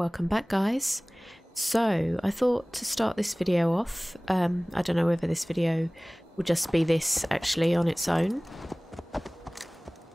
welcome back guys. So I thought to start this video off, um, I don't know whether this video will just be this actually on its own.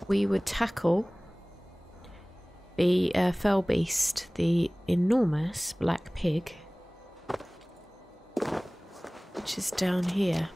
We would tackle the uh, fell beast, the enormous black pig, which is down here.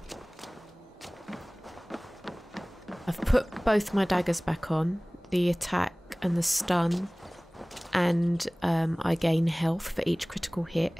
I've put both my daggers back on, the attack and the stun, and um, I gain health for each critical hit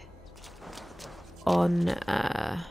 on uh,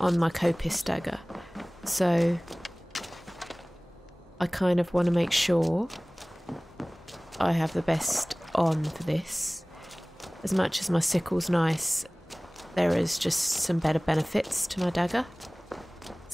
on my Kopis dagger. So I kind of want to make sure I have the best on for this. As much as my sickle's nice, there is just some better benefits to my dagger.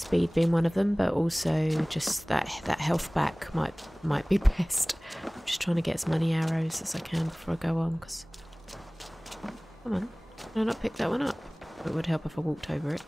Speed being one of them, but also just that that health back might might be best. I'm just trying to get as many arrows as I can before I go on, because... Come on. Did I not pick that one up? It would help if I walked over it.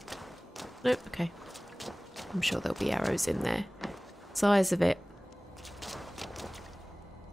Nope, okay. I'm sure there'll be arrows in there. Size of it,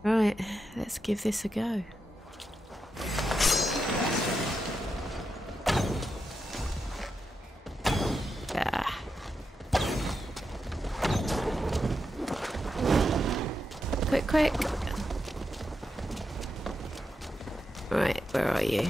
Right, let's give this a go. Quick, quick. Right, where are you?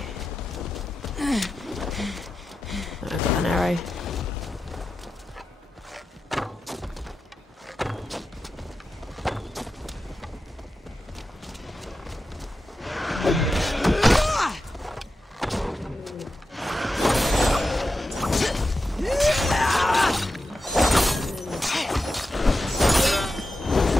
I've got an arrow.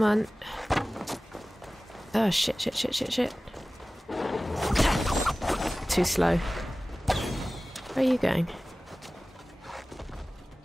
Come on. Oh, shit, shit, shit, shit, shit. Too slow. Where are you going?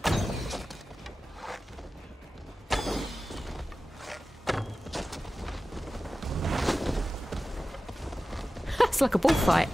it's like a bullfight.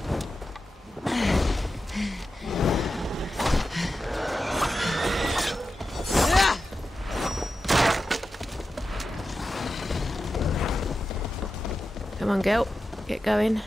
Come on, girl. Get going. How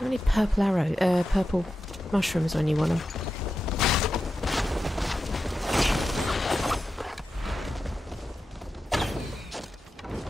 many purple arrow, uh, purple mushrooms when you want them?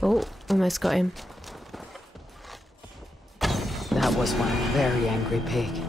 Oh, almost got him. That was one very angry pig.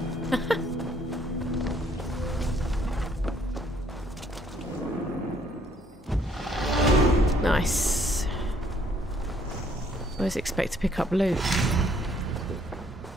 I always expect to pick up loot.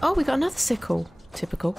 Oh, we got another sickle. Typical.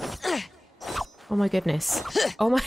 Oh my goodness. Oh my...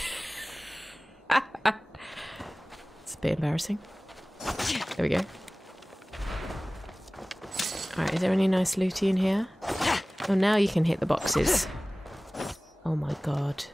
it's a bit embarrassing. There we go. Alright, is there any nice looty in here? Oh, now you can hit the boxes. Oh my god.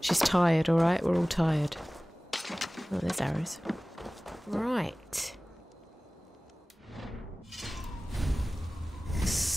She's tired, alright? We're all tired. Oh, there's arrows. Right.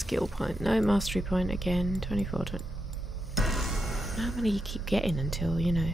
Skill point. No, mastery point again. 24, 20. How many you keep getting until, you know.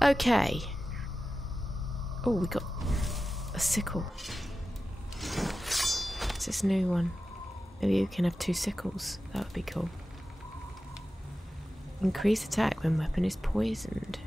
Okay. Oh, we got a sickle. It's this new one. Maybe you can have two sickles. That would be cool. Increase attack when weapon is poisoned.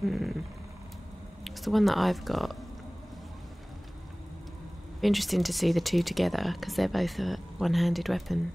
Hmm. It's the one that I've got. Interesting to see the two together because they're both a one-handed weapon.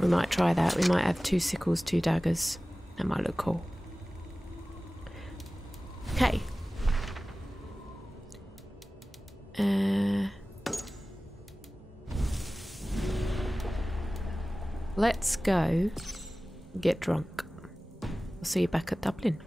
We might try that. We might have two sickles, two daggers. That might look cool. Okay. Uh, let's go get drunk. I'll see you back at Dublin.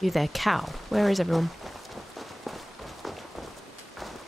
You there, cow? Where is everyone?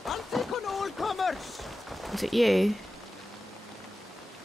I'll take on all comers. It you?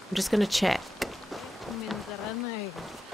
I'm just gonna check.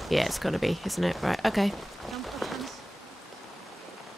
Yeah, it's gotta be, isn't it? Right, okay. Is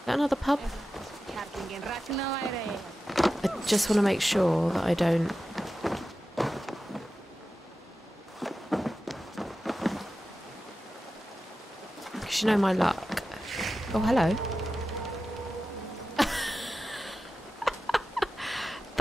that another pub? I just want to make sure that I don't. Because you know my luck. Oh, hello.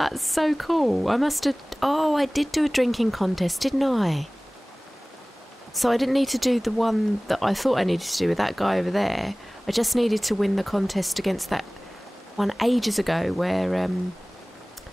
That's so cool. I must have. Oh, I did do a drinking contest, didn't I? So I didn't need to do the one that I thought I needed to do with that guy over there. I just needed to win the contest against that one ages ago where um do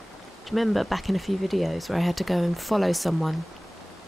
you remember back in a few videos where I had to go and follow someone?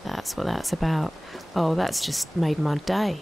That's what that's about. Oh, that's just made my day.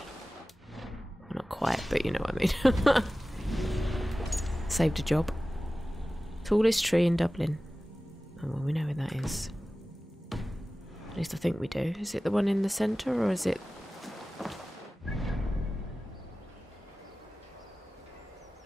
Not quite, but you know what I mean. Saved a job. Tallest tree in Dublin. Oh, well, we know where that is. At least I think we do. Is it the one in the centre or is it...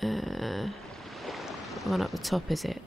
Uh, the one up the top, is it?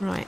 Right.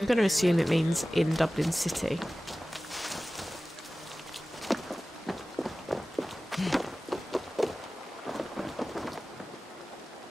I'm going to assume it means in Dublin City.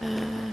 Uh,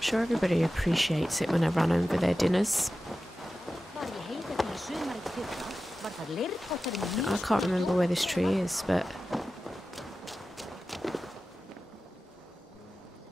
sure everybody appreciates it when I run over their dinners. I can't remember where this tree is, but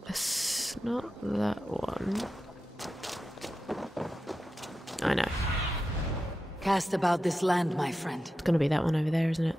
it's not that one. I know. Cast about this land, my friend. It's going to be that one over there, isn't it?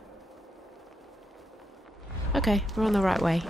Okay, we're on the right way.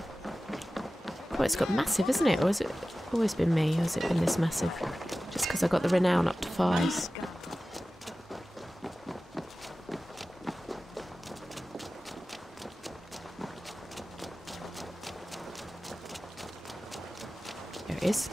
Oh, it's got massive, isn't it? Or has it always been me? Or has it been this massive? Just because I got the renown up to five. There it is.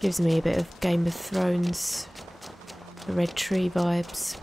Gives me a bit of Game of Thrones, the Red Tree vibes.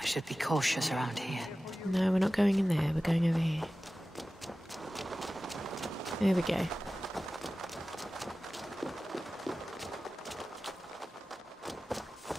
I should be cautious around here. No, we're not going in there. We're going over here. There we go.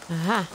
Aha.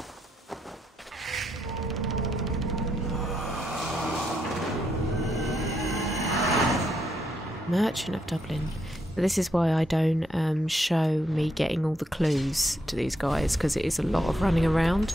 Merchant of Dublin. This is why I don't um, show me getting all the clues to these guys because it is a lot of running around.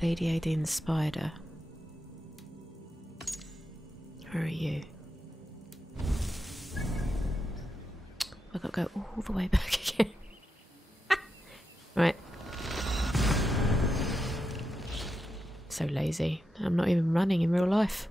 Lady Aideen the Spider. Where are you? I've gotta go all the way back again. right. So lazy. I'm not even running in real life.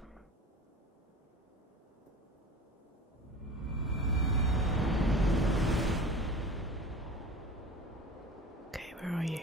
Okay, where are you?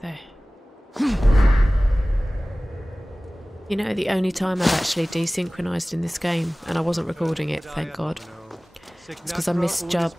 There. You know, the only time I've actually desynchronized in this game, and I wasn't recording it, thank God, it's because I misjudged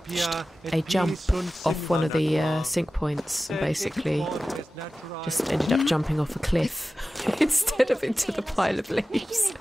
a jump off one of the uh, sync points and basically just ended up jumping off a cliff instead of into the pile of leaves.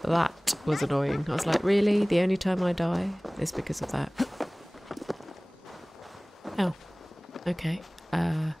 That was annoying. I was like, really? The only time I die is because of that? Oh, okay. Uh.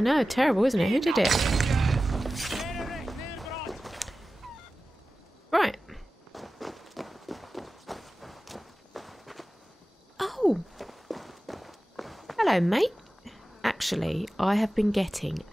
I know, terrible, isn't it? Who did it? Right. Oh. Hello, mate. Actually, I have been getting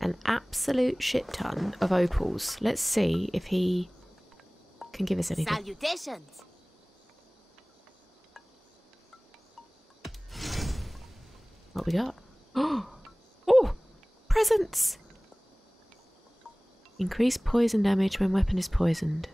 an absolute shit ton of opals. Let's see if he can give us anything. Salutations. What we got? Oh, presents. Increase poison damage when weapon is poisoned.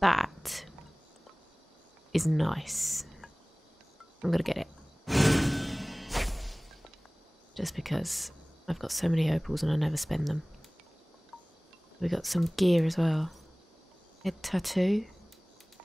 That is nice. I'm gonna get it. Just because I've got so many opals and I never spend them. We got some gear as well. Head tattoo.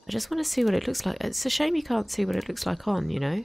I just want to see what it looks like. It's a shame you can't see what it looks like on, you know?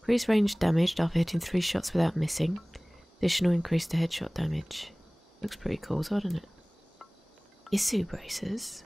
Increase range damage after hitting three shots without missing. Additional increase to headshot damage. Looks pretty cool, doesn't it? Issue braces.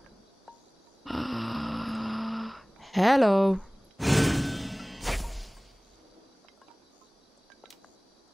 Hello.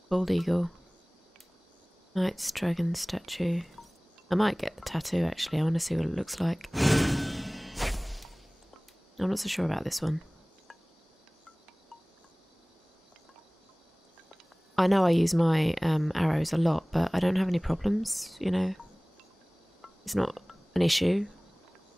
Bald eagle. Knight's dragon statue. I might get the tattoo actually. I want to see what it looks like. I'm not so sure about this one. I know I use my um, arrows a lot, but I don't have any problems, you know. It's not an issue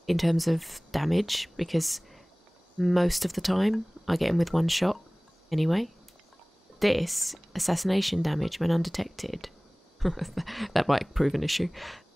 in terms of damage because most of the time I get him with one shot anyway. This, assassination damage when undetected, that might prove an issue.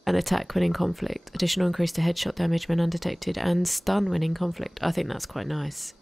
An attack when in conflict, additional increase to headshot damage when undetected, and stun when in conflict. I think that's quite nice.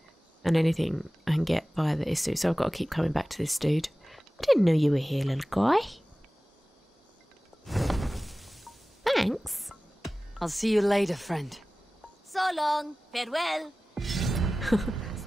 And anything I can get via the issue, so I've got to keep coming back to this dude. I didn't know you were here, little guy. Thanks. I'll see you later, friend. So long. Farewell.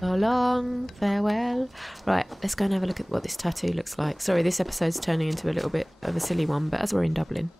So long, farewell. Right, let's go and have a look at what this tattoo looks like. Sorry, this episode's turning into a little bit of a silly one, but as we're in Dublin.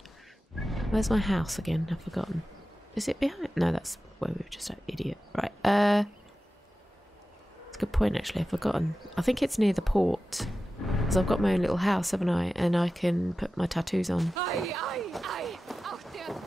Where's my house again? I've forgotten. Is it behind? No, that's where we were just an idiot. Right, uh... It's a good point, actually. I've forgotten. I think it's near the port. Because I've got my own little house, haven't I? And I can put my tattoos on.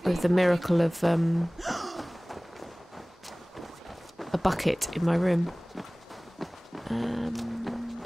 With the miracle of, um... a bucket in my room. Um,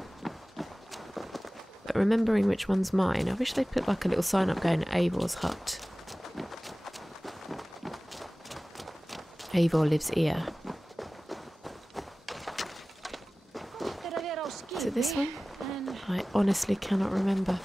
but remembering which one's mine, I wish they'd put like a little sign up going Eivor's hut. Eivor lives here. Is it this one? I honestly cannot remember.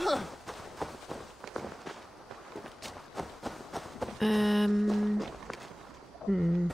Um. Hmm.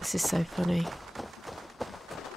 This is so funny.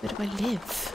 Where do I live?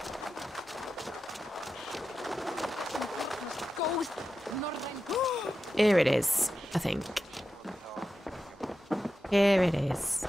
Here it is, I think. Here it is.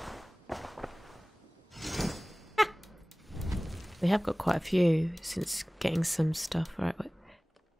We have got quite a few since getting some stuff. Right, is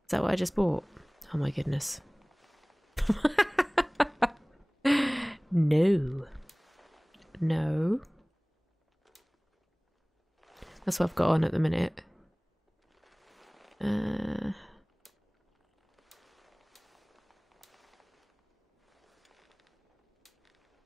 that what I just bought? Oh my goodness. no. No. That's what I've got on at the minute. Uh,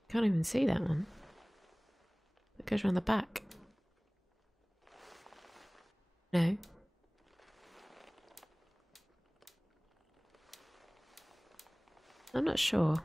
can't even see that one. It goes around the back. No. I'm not sure.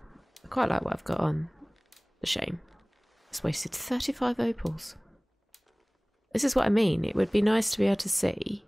I quite like what I've got on. A shame. It's wasted 35 opals. This is what I mean. It would be nice to be able to see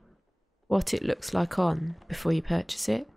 what it looks like on before you purchase it.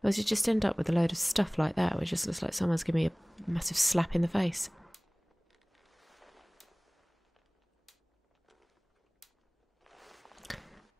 Otherwise you just end up with a load of stuff like that which just looks like someone's giving me a massive slap in the face.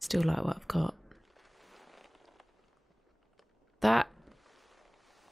Still like what I've got. That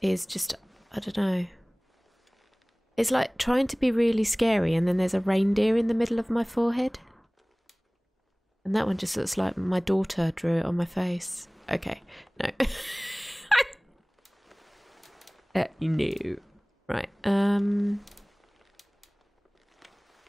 is just, I don't know. It's like trying to be really scary and then there's a reindeer in the middle of my forehead. And that one just looks like my daughter drew it on my face. Okay, no. uh, no. Right, um...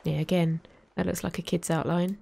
Yeah, again, that looks like a kid's outline.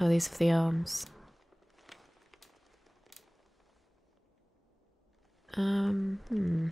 Oh, these are the arms. Um, hmm.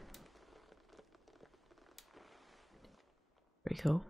Pretty cool.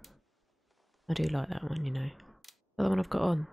I do like that one, you know. The other one I've got on.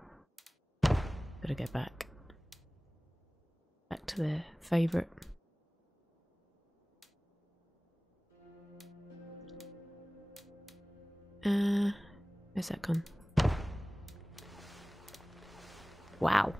Gotta get back. Back to the favourite. Uh, where's that gone? Wow.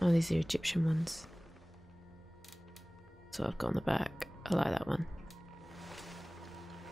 Oh, these are Egyptian ones. That's what I've got on the back. I like that one.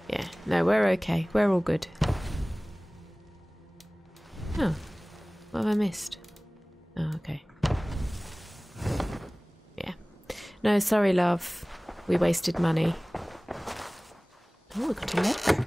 Yeah, no, we're okay. We're all good. Oh, what have I missed? Oh, okay. Yeah. No, sorry, love. We wasted money. Oh, we got a letter.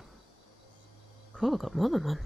Cool, I got more than one.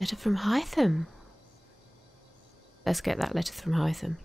Letter from Hytham. Let's get that letter from Hytham.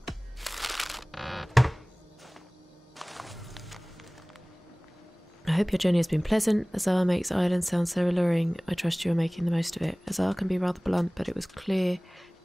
I hope your journey has been pleasant. Azar makes Ireland sound so alluring. I trust you are making the most of it. Azar can be rather blunt, but it was clear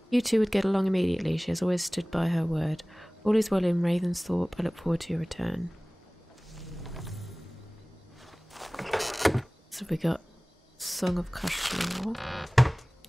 you two would get along immediately. She has always stood by her word. All is well in Ravensthorpe. I look forward to your return. So we got Song of.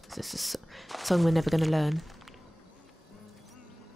Is this a song we're never going to learn?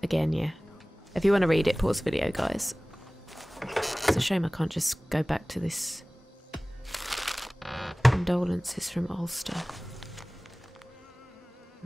Again, yeah. If you want to read it, pause the video, guys. It's a shame I can't just go back to this. Condolences from Ulster.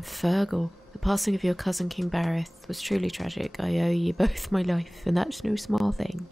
Fergal. The passing of your cousin King Barid was truly tragic. I owe you both my life, and that's no small thing.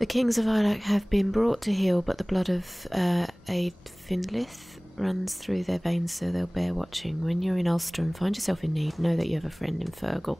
The kings of Islac have been brought to heel, but the blood of uh, Aid Finlith runs through their veins, so they'll bear watching. When you're in Ulster and find yourself in need, know that you have a friend in Fergal.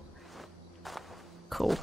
Cool.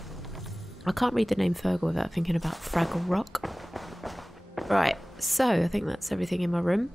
I can't read the name Fergal without thinking about Fraggle Rock. Right, so I think that's everything in my room.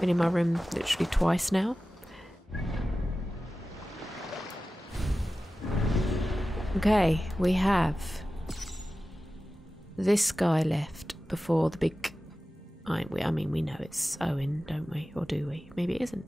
Been in my room literally twice now. Okay, we have this guy left before the big. I, I mean, we know it's Owen, don't we? Or do we? Maybe it isn't.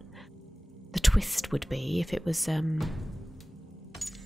The twist would be if it was um,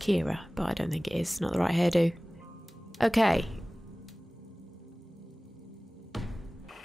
Ciara, but I don't think it is. Not the right hairdo. Okay.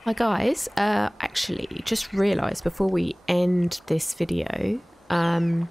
Hi guys, uh, actually, just realised before we end this video, um,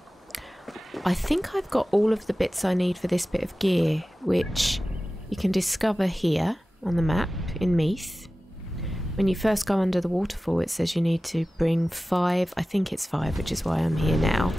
I think I've got all of the bits I need for this bit of gear, which you can discover here on the map in Meath. When you first go under the waterfall, it says you need to bring five. I think it's five, which is why I'm here now.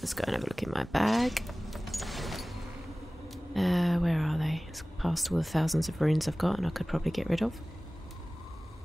Let's go and have a look in my bag. Uh, where are they? It's past all the thousands of runes I've got and I could probably get rid of.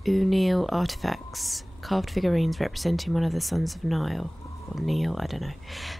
Uí Néill artifacts. Carved figurines representing one of the sons of Nile. Or Neil, I don't know.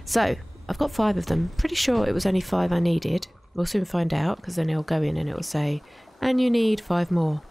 So, I've got five of them. Pretty sure it was only five I needed. We'll soon find out because then it'll go in and it'll say, and you need five more.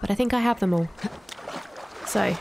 But I think I have them all. So,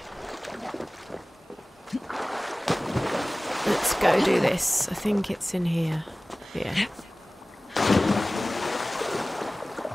let's go do this. I think it's in here. Yeah.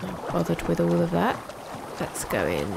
Not bothered with all of that. Let's go in.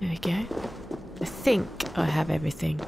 There we go. I think I have everything.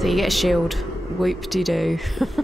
So you get a shield. Whoop de doo.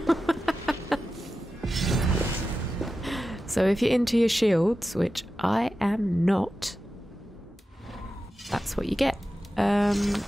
so if you're into your shields, which I am not, that's what you get. Um,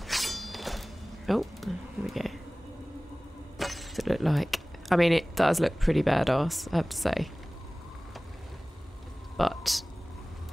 oh, here we go. What's it look like? I mean, it does look pretty badass, I have to say. But,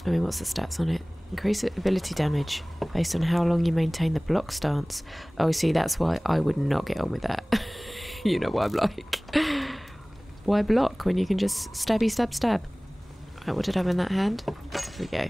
I mean, what's the stats on it? Increase ability damage based on how long you maintain the block stance. Oh, see, that's why I would not get on with that. you know what I'm like. Why block when you can just stabby stab stab? Right, what did I have in that hand? Here we go.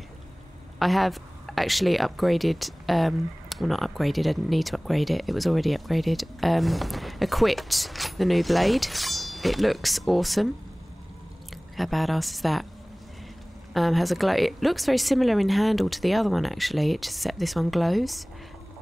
I have actually upgraded, um, well not upgraded, I didn't need to upgrade it, it was already upgraded. Um, equipped the new blade. It looks awesome. How badass is that? Um, has a glow. It looks very similar in handle to the other one actually, except this one glows.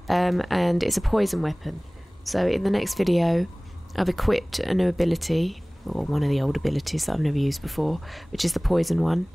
Um, and it's a poison weapon. So in the next video, I've equipped a new ability, or one of the old abilities that I've never used before, which is the poison one.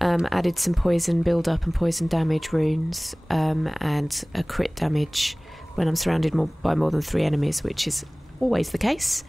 Um, added some poison build up and poison damage runes, um, and a crit damage when I'm surrounded more, by more than three enemies, which is always the case.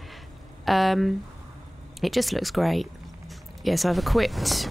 Um, it just looks great. Yes, yeah, so I've equipped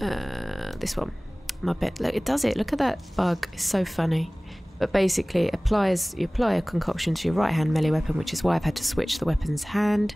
uh, this one. My bet. Look, it does it. Look at that bug. It's so funny. But basically, applies. You apply a concoction to your right hand melee weapon, which is why I've had to switch the weapon's hand,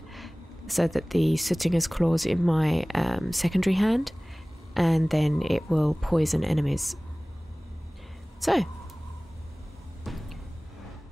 so that the Suttinger's claws in my um, secondary hand, and then it will poison enemies. So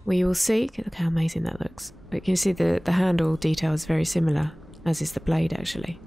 we will see. Look how amazing that looks. But you can see the, the handle detail is very similar, as is the blade actually.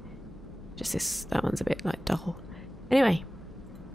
Just this, that one's a bit like dull. Anyway,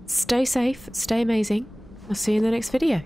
stay safe, stay amazing. I'll see you in the next video.